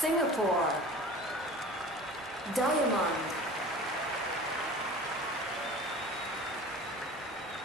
Singapore. Diamond.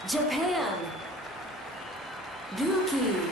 Japan. Dookie.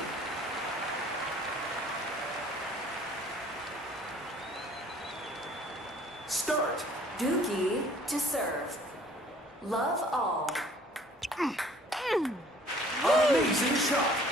Start. Dookie to serve. Love all. Amazing shot.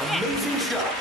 Amazing shot.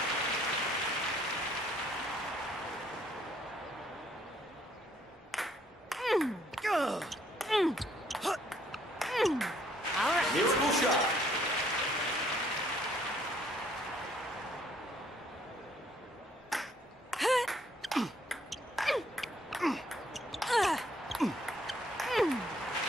All right. Miracle shot.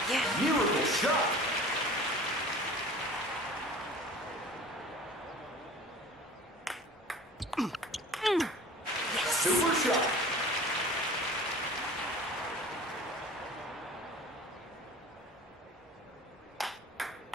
Yeah. Miracle shot. Super shot.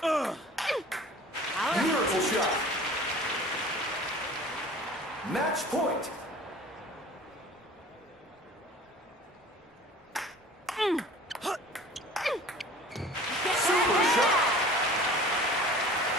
Right. Miracle shot. Match point.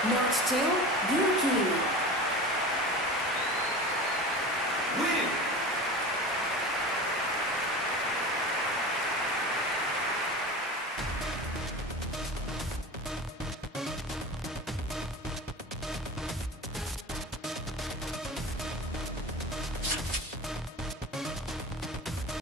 Match two.